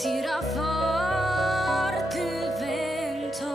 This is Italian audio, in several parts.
tira forte il vento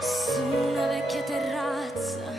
su una vecchia terrazza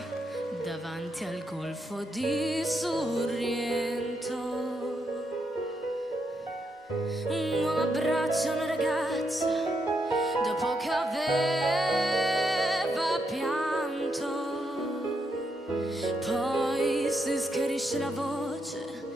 davanti al golfo di Sorrento. Un uomo abbraccia una ragazza dopo che aveva pianto. Poi si schiarisce la voce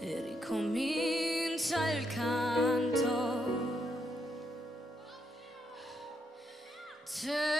e ricomincia il canto. Te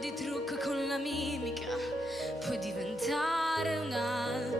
di trucco con la mimica puoi diventare un altro.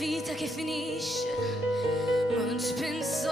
Vita che finisce, ma non ci penso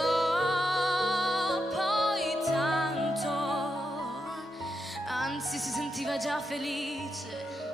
poi tanto, anzi si sentiva già felice.